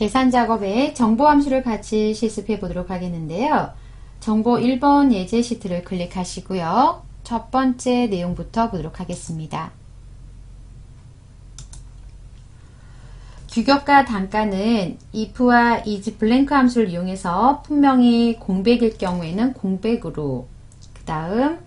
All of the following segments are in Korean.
계산 작업에 정보 함수를 같이 실습해 보도록 하겠는데요. 정보 1번 예제 시트를 클릭하시고요. 첫 번째 내용부터 보도록 하겠습니다. 규격과 단가는 if와 is 블랭크 함수를 이용해서 분명히 공백일 경우에는 공백으로 그 다음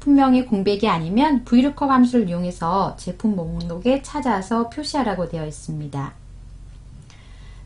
분명히 공백이 아니면 vlookup 함수를 이용해서 제품 목록에 찾아서 표시하라고 되어 있습니다.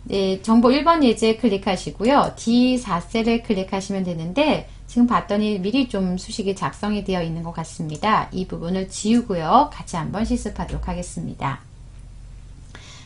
네, 정보 1번 예제 클릭하시고요. D4셀을 클릭하시면 되는데 지금 봤더니 미리 좀 수식이 작성이 되어 있는 것 같습니다. 이 부분을 지우고요. 같이 한번 실습하도록 하겠습니다.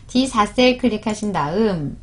D4셀 클릭하신 다음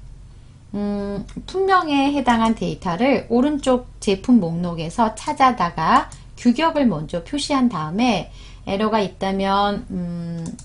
음, 품명에 해당한 데이터를 오른쪽 제품 목록에서 찾아다가 규격을 먼저 표시한 다음에 에러가 있다면 음,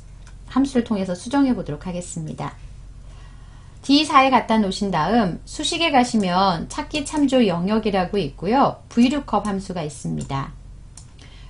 함수를 통해서 수정해 보도록 하겠습니다. D4에 갖다 놓으신 다음 수식에 가시면 찾기 참조 영역이라고 있고요. VLOOKUP 함수가 있습니다.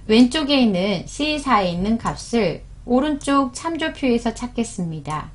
왼쪽에 있는 C4에 있는 값을 오른쪽 참조표에서 찾겠습니다.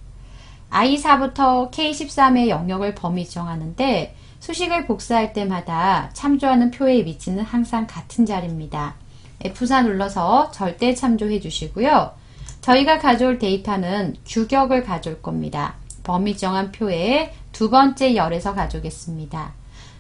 I4부터 K13의 영역을 범위 정하는데 수식을 복사할 때마다 참조하는 표의 위치는 항상 같은 자리입니다. F4 눌러서 절대 참조해 주시고요. 저희가 가져올 데이터는 규격을 가져올 겁니다. 범위 정한 표에 두 번째 열에서 가져오겠습니다.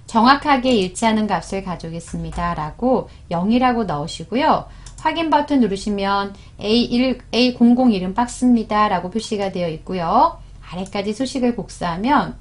정확하게 일치하는 값을 가져오겠습니다. 라고 0이라고 넣으시고요. 확인 버튼 누르시면 A1, A001은 박스입니다. 라고 표시가 되어 있고요. 아래까지 수식을 복사하면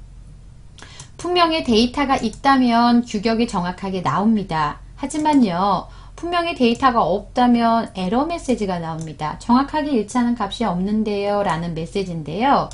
분명히 데이터가 있다면 규격이 정확하게 나옵니다. 하지만요. 분명히 데이터가 없다면 에러 메시지가 나옵니다. 정확하게 일치하는 값이 없는데요. 라는 메시지인데요.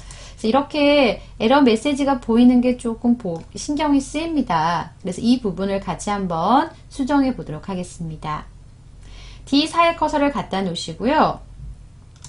이렇게 에러 메시지가 보이는 게 조금 신경이 쓰입니다. 그래서 이 부분을 같이 한번 수정해 보도록 하겠습니다. D4의 커서를 갖다 놓으시고요.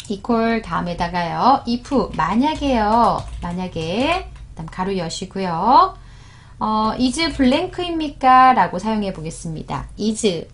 이퀄 다음에다가요. if 만약에요. 만약에 그다음 가로 여시고요. 어, is blank입니까? 라고 사용해 보겠습니다. is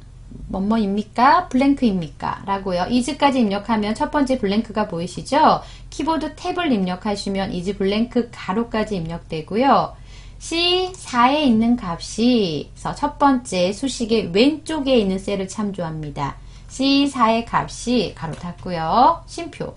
뭐뭐입니까? blank입니까? 라고요. is까지 입력하면 첫 번째 blank가 보이시죠? 키보드 탭을 입력하시면 is blank 가로까지 입력되고요. C4에 있는 값이 첫 번째 수식의 왼쪽에 있는 셀을 참조합니다. C4의 값이 가로 닫고요. 쉼표.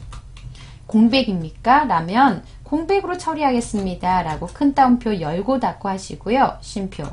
공백입니까? 라면 공백으로 처리하겠습니다. 라고 큰 따옴표 열고 닫고 하시고요. 쉼표.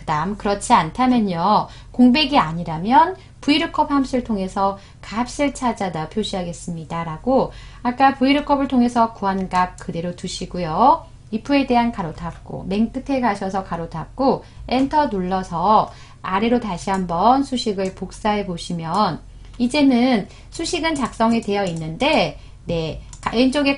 그 다음 그렇지 않다면요. 공백이 아니라면 vlookup 함수를 통해서 값을 찾아다 표시하겠습니다. 라고 아까 vlookup을 통해서 구한 값 그대로 두시고요. if에 대한 가로 닫고 맨 끝에 가셔서 가로 닫고 엔터 눌러서 아래로 다시 한번 수식을 복사해 보시면 이제는 수식은 작성이 되어 있는데 네 왼쪽에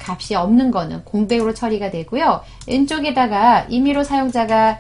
값이 없는 거는 공백으로 처리가 되고요. 왼쪽에다가 임의로 사용자가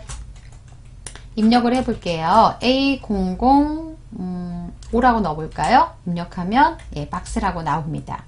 입력을 해볼게요. A00 음, 5라고 넣어볼까요? 입력하면 예, 박스라고 나옵니다.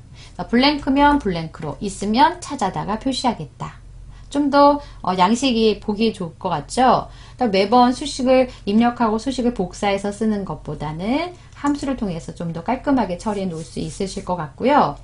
블랭크면 블랭크로 있으면 찾아다가 표시하겠다. 좀더 어, 양식이 보기 좋을 것 같죠? 매번 수식을 입력하고 수식을 복사해서 쓰는 것보다는 함수를 통해서 좀 더 깔끔하게 처리해 놓을 수 있으실 것 같고요.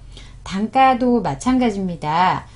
단가도 마찬가지입니다.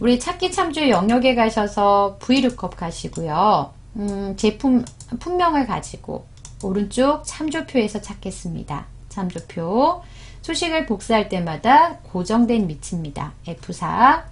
우리 찾기 참조 영역에 가셔서 VLOOKUP 가시고요. 음, 제품 품명을 가지고 오른쪽 참조표에서 찾겠습니다. 참조표 수식을 복사할 때마다 고정된 위치입니다. F4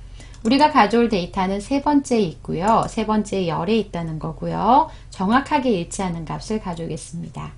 우리가 가져올 데이터는 세 번째에 있고요. 세 번째 열에 있다는 거고요. 정확하게 일치하는 값을 가져오겠습니다.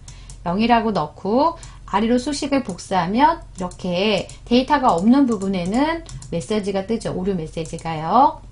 0이라고 넣고 아래로 수식을 복사하면 이렇게 데이터가 없는 부분에는 메시지가 뜨죠. 오류 메시지가요.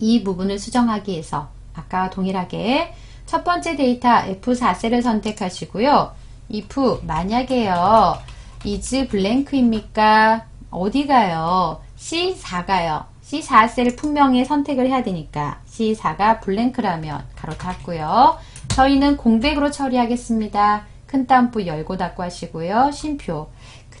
이 부분을 수정하기 위해서 아까 동일하게 첫 번째 데이터 F4셀을 선택하시고요. if 만약에요. is 블랭크입니까? 어디 가요? C4 가요. C4셀 분명히 선택을 해야 되니까 C4가 블랭크라면 가로 닫고요. 저희는 공백으로 처리하겠습니다. 큰 따옴표 열고 닫고 하시고요. 쉼표. 그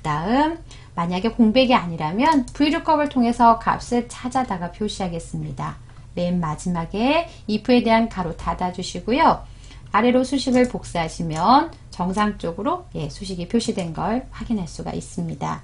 다음 만약에 공백이 아니라면 VLOOKUP을 통해서 값을 찾아다가 표시하겠습니다. 맨 마지막에 if에 대한 가로 닫아주시고요. 아래로 수식을 복사하시면 정상적으로 예, 수식이 표시된 걸 확인할 수가 있습니다.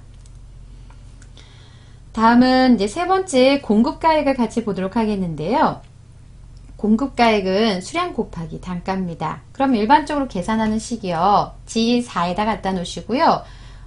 다음은 이제 세 번째 공급가액을 같이 보도록 하겠는데요. 공급가액은 수량 곱하기 단가입니다. 그럼 일반적으로 계산하는 식이요. G4에다 갖다 놓으시고요.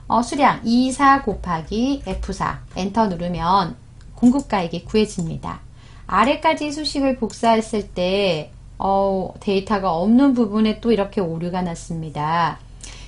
어, 수량 24 곱하기 F4 엔터 누르면 공급가액이 구해집니다. 아래까지 수식을 복사했을 때 어, 데이터가 없는 부분에 또 이렇게 오류가 났습니다.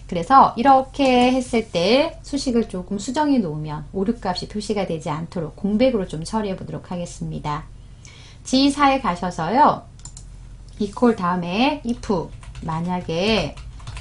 그래서 이렇게 했을 때 수식을 조금 수정해 놓으면 오류값이 표시가 되지 않도록 공백으로 좀 처리해 보도록 하겠습니다. G4에 가셔서요. equal 다음에 if 만약에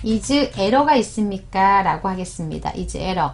is error가 있습니까? 라고 하겠습니다. is error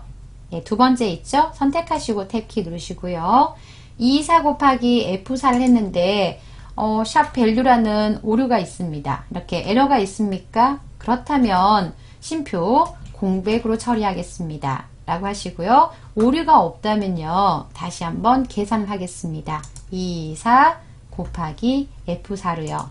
예, 두 번째 있죠? 선택하시고 탭키 누르시고요. 24 곱하기 F4를 했는데 어, 샵 밸류라는 오류가 있습니다. 이렇게 에러가 있습니까? 그렇다면 심표 공백으로 처리하겠습니다. 라고 하시고요. 오류가 없다면요. 다시 한번 계산하겠습니다. 24 곱하기 F4로요.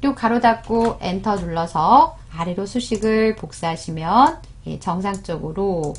또 가로 닫고 엔터 눌러서 아래로 수식을 복사하시면 예, 정상적으로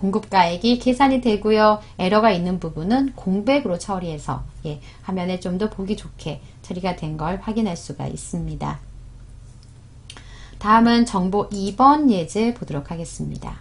공급가액이 계산이 되고요. 에러가 있는 부분은 공백으로 처리해서 예, 화면에 좀 더 보기 좋게 처리가 된 걸 확인할 수가 있습니다. 다음은 정보 2번 예제 보도록 하겠습니다.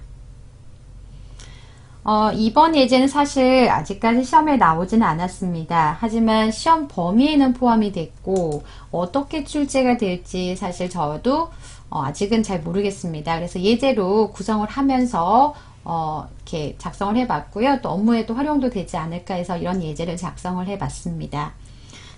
어, 이번 예제는 사실 아직까지 시험에 나오지는 않았습니다. 하지만 시험 범위에는 포함이 됐고 어떻게 출제가 될지 사실 저도 어, 아직은 잘 모르겠습니다. 그래서 예제로 구성을 하면서 어, 이렇게 작성을 해봤고요. 또 업무에도 활용도 되지 않을까 해서 이런 예제를 작성을 해봤습니다.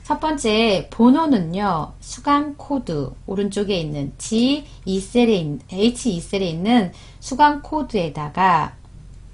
첫 번째 번호는요. 수강 코드 오른쪽에 있는 G2셀에 H2셀에 있는 수강 코드에다가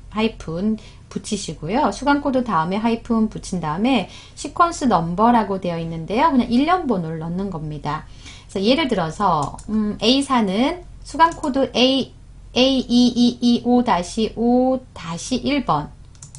하이픈 붙이시고요. 수강 코드 다음에 하이픈 붙인 다음에 sequence number라고 되어 있는데요. 그냥 일련번호를 넣는 겁니다. 그래서 예를 들어서 음, A4는 수강 코드 A A2225-5-1번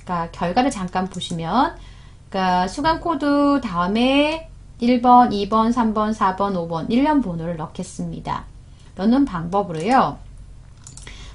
그러니까 결과를 잠깐 보시면 그러니까 수강 코드 다음에 1번, 2번, 3번, 4번, 5번 일련번호를 넣겠습니다. 넣는 방법으로요.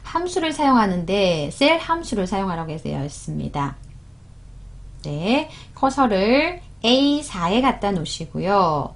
함수를 사용하는데 셀 함수를 사용하라고 되어 있습니다. 네, 커서를 A4에 갖다 놓으시고요.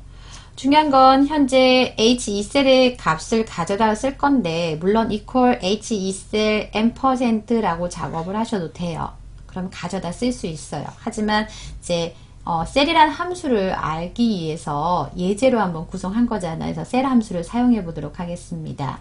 중요한 건 현재 H2셀의 값을 가져다 쓸 건데 물론 equal H2셀 n%라고 작업을 하셔도 돼요. 그럼 가져다 쓸 수 있어요. 하지만 이제 어, 셀이란 함수를 알기 위해서 예제로 한번 구성한 거잖아요. 그래서 셀 함수를 사용해 보도록 하겠습니다.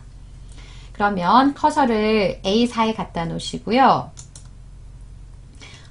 그러면 커서를 A4에 갖다 놓으시고요.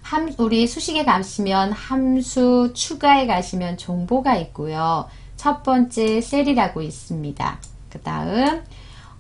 함, 우리 수식에 가시면 함수 추가에 가시면 정보가 있고요. 첫 번째 셀이라고 있습니다. 그 다음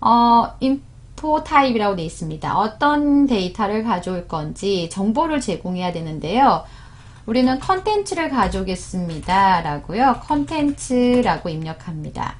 어, info type이라고 되어 있습니다. 어떤 데이터를 가져올 건지 정보를 제공해야 되는데요. 우리는 contents를 가져오겠습니다. 라고요. contents라고 입력합니다.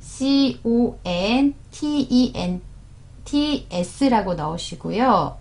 C-O-N-T-E-N-T-S라고 넣으시고요.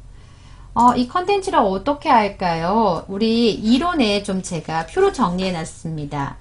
어, 이 contents를 어떻게 할까요? 우리 이론에 좀 제가 표로 정리해 놨습니다.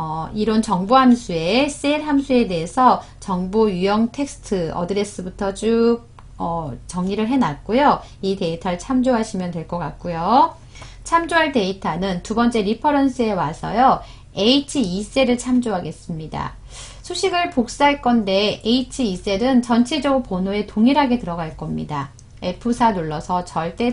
어, 이론 정보 함수의 셀 함수에 대해서 정보 유형 텍스트 address부터 쭉 어, 정리를 해놨고요. 이 데이터를 참조하시면 될 것 같고요. 참조할 데이터는 두 번째 reference에 와서요. H2셀을 참조하겠습니다. 수식을 복사할 건데 H2셀은 전체적으로 번호에 동일하게 들어갈 겁니다. F4 눌러서 절대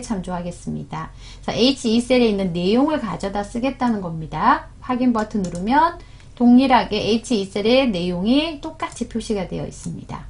참조하겠습니다. H2셀에 있는 내용을 가져다 쓰겠다는 겁니다. 확인 버튼 누르면 동일하게 H2셀의 내용이 똑같이 표시가 되어 있습니다.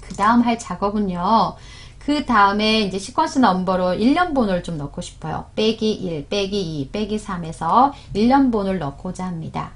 그 다음 할 작업은요. 그 다음에 이제 시퀀스 넘버로 1년 번호를 좀 넣고 싶어요. 빼기 1, 빼기 2, 빼기 3에서 1년 번호를 넣고자 합니다.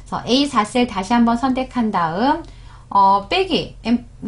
그래서 A4셀 다시 한번 선택한 다음 어, 빼기를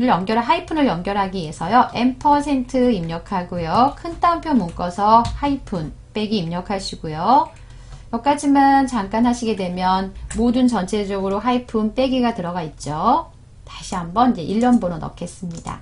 연결, 하이픈을 연결하기 위해서요. M% 입력하고요. 큰 따옴표 묶어서 하이픈, 빼기 입력하시고요. 여기까지만 잠깐 하시게 되면 모든 전체적으로 하이픈 빼기가 들어가 있죠. 다시 한번 이제 1년 번호 넣겠습니다.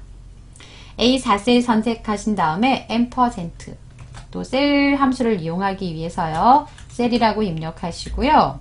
A4셀 선택하신 다음에 M%또 셀 함수를 이용하기 위해서요. 셀이라고 입력하시고요.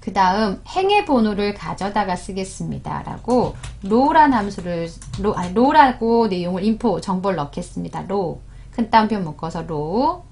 그 다음 행의 번호를 가져다가 쓰겠습니다. 라고 로란 함수를 로, 아니, 로라고 내용을 인포 정보를 넣겠습니다. 로. 큰 따옴표 묶어서 로.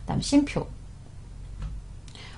그 다음 심표.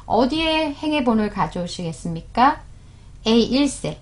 어디에 행해본을 가져오시겠습니까? A1셀.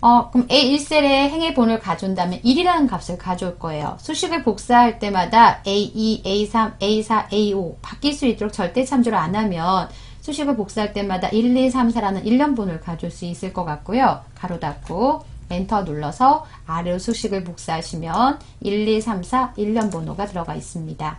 어, 그럼 A1셀에 행해본을 가져온다면 1이라는 값을 가져올 거예요. 수식을 복사할 때마다 A2, A3, A4, A5 바뀔 수 있도록 절대 참조를 안 하면 수식을 복사할 때마다 1, 2, 3, 4라는 1년본을 가져올 수 있을 것 같고요. 가로 닫고 엔터 눌러서 아래로 수식을 복사하시면 1, 2, 3, 4 1년 번호가 들어가 있습니다.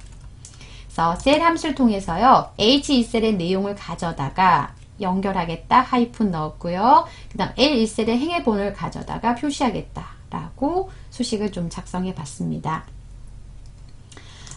그래서 셀 함수를 통해서요. H2셀의 내용을 가져다가 연결하겠다 하이픈 넣었고요. 그 다음 L1셀의 행해본을 가져다가 표시하겠다 라고 수식을 좀 작성해 봤습니다.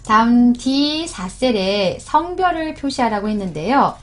다음 D4셀에 성별을 표시하라고 했는데요.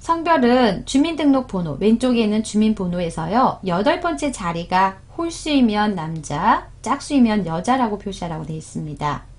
성별은 주민등록번호 왼쪽에 있는 주민번호에서요. 여덟 번째 자리가 홀수이면 남자, 짝수이면 여자라고 표시하라고 되어 있습니다.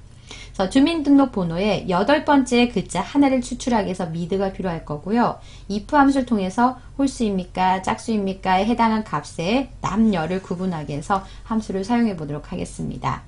그래서 주민등록번호에 여덟 번째 글자 하나를 추출하기 위해서 mid가 필요할 거고요. if 함수를 통해서 홀수입니까, 짝수입니까에 해당한 값에 남녀를 구분하기 위해서 함수를 사용해 보도록 하겠습니다.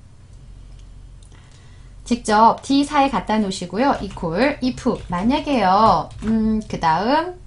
직접 D4에 갖다 놓으시고요. equal, if 만약에요. 음, 그 다음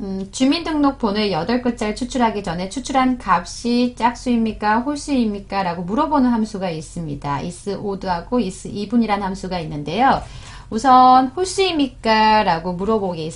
음, 주민등록번호의 8글자를 추출하기 전에 추출한 값이 짝수입니까? 홀수입니까? 라고 물어보는 함수가 있습니다. is odd하고 is even이라는 함수가 있는데요. 우선 홀수입니까? 라고 물어보기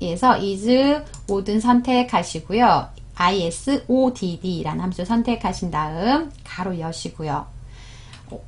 위해서 is odd는 선택하시고요. is odd라는 함수 선택하신 다음 가로 여시고요.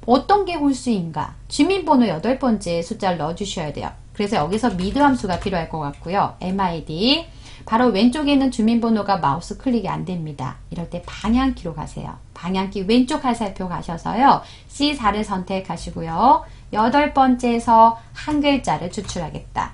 어떤 게 홀수인가? 주민번호 8번째 숫자를 넣어주셔야 돼요. 그래서 여기서 미드 함수가 필요할 것 같고요. mid 바로 왼쪽에 있는 주민번호가 마우스 클릭이 안 됩니다. 이럴 때 방향키로 가세요. 방향키 왼쪽 화살표 가셔서요. C4를 선택하시고요. 여덟 번째에서 한 글자를 추출하겠다.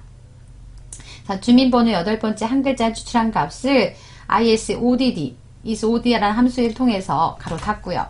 자, 주민번호 여덟 번째 한 글자 추출한 값을 ISODD, isOD라는 함수를 통해서 가로 닫고요.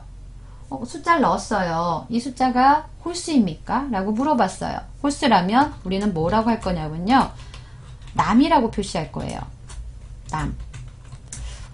어, 숫자를 넣었어요. 이 숫자가 홀수입니까? 라고 물어봤어요. 홀수라면 우리는 뭐라고 할 거냐면요. 남이라고 표시할 거예요. 남.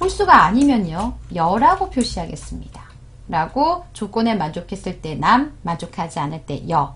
홀수가 아니면요. 여라고 표시하겠습니다. 라고 조건에 만족했을 때 남, 만족하지 않을 때 여.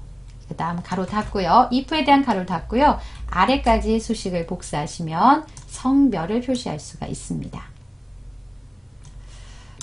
그 다음 가로 닫고요. if에 대한 가로 닫고요. 아래까지 수식을 복사하시면 성별을 표시할 수가 있습니다.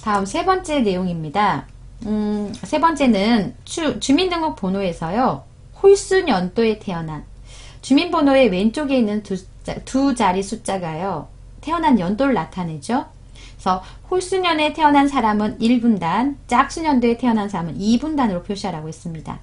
다음 세 번째 내용입니다. 음, 세 번째는 주, 주민등록 번호에서요. 홀수 연도에 태어난 주민번호의 왼쪽에 있는 두, 두 자리 숫자가요. 태어난 연도를 나타내죠. 그래서 홀수년에 태어난 사람은 1분단, 짝수년도에 태어난 사람은 2분단으로 표시하라고 했습니다.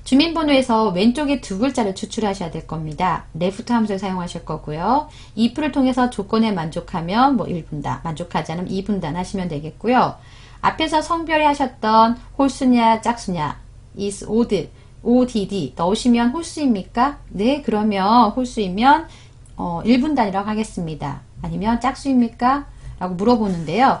주민번호에서 왼쪽에 두 글자를 추출하셔야 될 겁니다. 레프트 함수를 사용하실 거고요. if를 통해서 조건에 만족하면 뭐 1분단, 만족하지 않으면 2분단 하시면 되겠고요. 앞에서 성별이 하셨던 홀수냐 짝수냐 is odd, odd 넣으시면 홀수입니까? 네, 그러면 홀수이면 어, 1분 단위라고 하겠습니다. 아니면 짝수입니까? 라고 물어보는데요.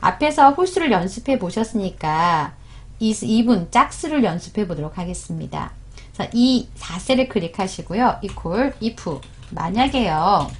앞에서 홀수를 연습해 보셨으니까 이 2분 짝수를 연습해 보도록 하겠습니다. 자, 이 4셀을 클릭하시고요. equal if 만약에요.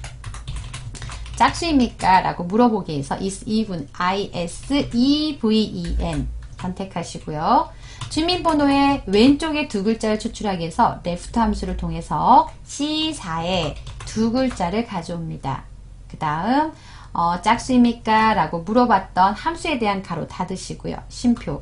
짝수입니까? 라고 물어보기 위해서 is even is-e-v-e-n 선택하시고요. 주민번호의 왼쪽에 두 글자를 추출하기 위해서 left 함수를 통해서 C4에 두 글자를 가져옵니다. 그 다음 어, 짝수입니까? 라고 물어봤던 함수에 대한 가로 닫으시고요. 심표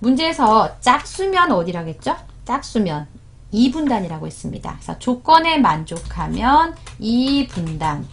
문제에서 짝수면 어디라겠죠? 짝수면 2분단이라고 했습니다. 그래서 조건에 만족하면 2분단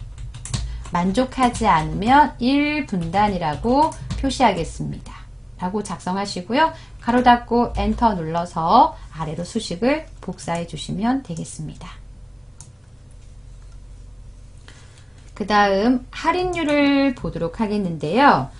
만족하지 않으면 1분단이라고 표시하겠습니다. 라고 작성하시고요. 가로 닫고 엔터 눌러서 아래로 수식을 복사해 주시면 되겠습니다. 그 다음 할인율을 보도록 하겠는데요.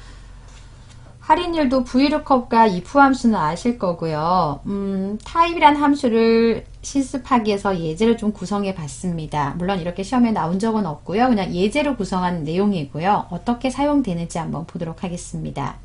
할인율도 VLOOKUP과 if 함수는 아실 거고요. 음, 타입이란 함수를 실습하기 위해서 예제를 좀 구성해 봤습니다. 물론 이렇게 시험에 나온 적은 없고요. 그냥 예제로 구성한 내용이고요. 어떻게 사용되는지 한번 보도록 하겠습니다.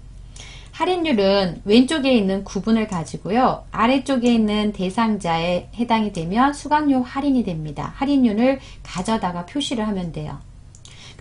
할인율은 왼쪽에 있는 구분을 가지고요. 아래쪽에 있는 대상자에 해당이 되면 수강료 할인이 됩니다. 할인율을 가져다가 표시를 하면 돼요.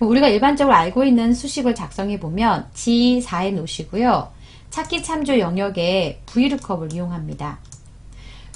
우리가 일반적으로 알고 있는 수식을 작성해 보면 G4에 놓으시고요. 찾기 참조 영역에 VLOOKUP을 이용합니다.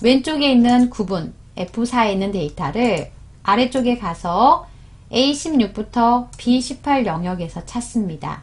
왼쪽에 있는 구분 F4에 있는 데이터를 아래쪽에 가서 A16부터 B18 영역에서 찾습니다.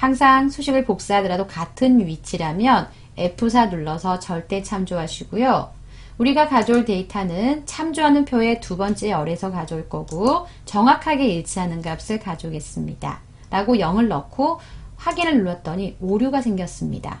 항상 수식을 복사하더라도 같은 위치라면 F4 눌러서 절대 참조하시고요. 우리가 가져올 데이터는 참조하는 표의 두 번째 열에서 가져올 거고 정확하게 일치하는 값을 가져오겠습니다. 라고 0을 넣고 확인을 눌렀더니 오류가 생겼습니다.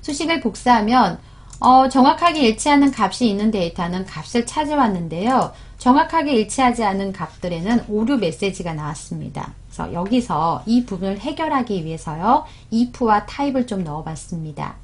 수식을 복사하면 어, 정확하게 일치하는 값이 있는 데이터는 값을 찾아왔는데요. 정확하게 일치하지 않은 값들에는 오류 메시지가 나왔습니다. 그래서 여기서 이 부분을 해결하기 위해서요. if와 타입을 좀 넣어봤습니다.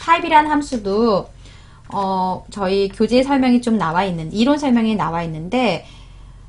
타입이란 함수도 어, 저희 교재 설명이 좀 나와 있는 이론 설명이 나와 있는데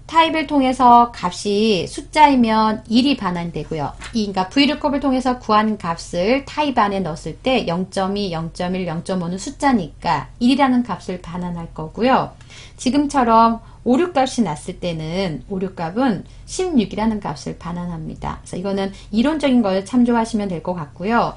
type을 통해서 값이 숫자이면 1이 반환되고요. 이, 그러니까 vlookup을 통해서 구한 값을 타입 안에 넣었을 때 0.2, 0.1, 0.5는 숫자니까 1이라는 값을 반환할 거고요. 지금처럼 오류값이 났을 때는 오류값은 16이라는 값을 반환합니다. 그래서 이거는 이론적인 걸 참조하시면 될 것 같고요.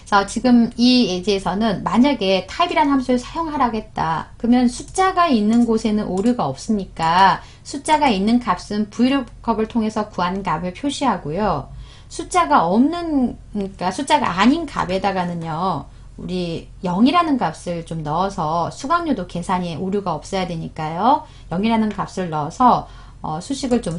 그래서 지금 이 예제에서는 만약에 type이라는 함수를 사용하라겠다. 그러면 숫자가 있는 곳에는 오류가 없으니까 숫자가 있는 값은 vlookup을 통해서 구한 값을 표시하고요. 숫자가 없는 그러니까 숫자가 아닌 값에다가는요. 우리 0이라는 gat을 좀 넣어서 수강료도 계산이 오류가 없어야 되니까요. 0이라는 값을 넣어서 어, 수식을 좀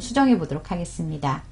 수정해 보도록 하겠습니다.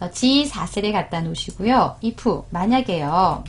G4셀에 갖다 놓으시고요. if 만약에요.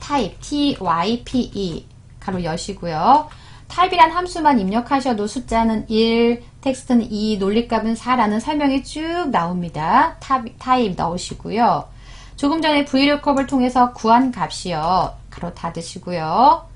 type type 가로 여시고요. 타입이란 함수만 입력하셔도 숫자는 1, 텍스트는 2, 논리값은 4라는 설명이 쭉 나옵니다. 타입 넣으시고요. 조금 전에 vlookup을 통해서 구한 값이요. 가로 닫으시고요.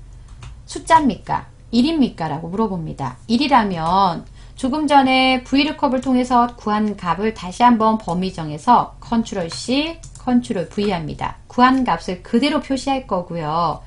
숫자입니까? 1입니까? 라고 물어봅니다. 1이라면 조금 전에 vlookup을 통해서 구한 값을 다시 한번 범위 정해서 컨트롤 C, 컨트롤 V 합니다. 구한 값을 그대로 표시할 거고요.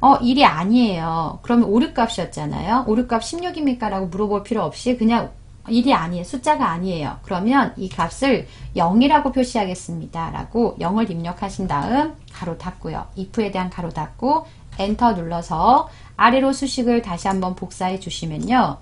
어, 1이 아니에요. 그러면 오류값이었잖아요. 오류값 16입니까? 라고 물어볼 필요 없이 그냥 1이 아니에요. 숫자가 아니에요. 그러면 이 값을 0이라고 표시하겠습니다. 라고 0을 입력하신 다음 가로 닫고요. if에 대한 가로 닫고 엔터 눌러서 아래로 수식을 다시 한번 복사해 주시면요.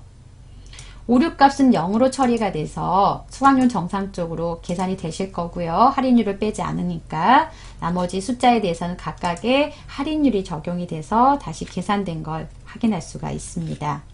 오류값은 0으로 처리가 돼서 수강료 정상적으로 계산이 되실 거고요. 할인율을 빼지 않으니까 나머지 숫자에 대해서는 각각의 할인율이 적용이 돼서 다시 계산된 걸 확인할 수가 있습니다.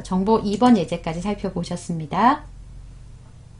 정보 2번 예제까지 살펴보셨습니다.